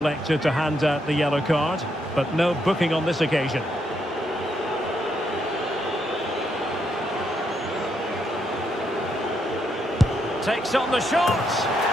Elected to hand out the yellow card, but no booking on this occasion. Takes on the shot,